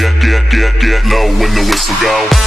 get, get, get, get low when the whistle go.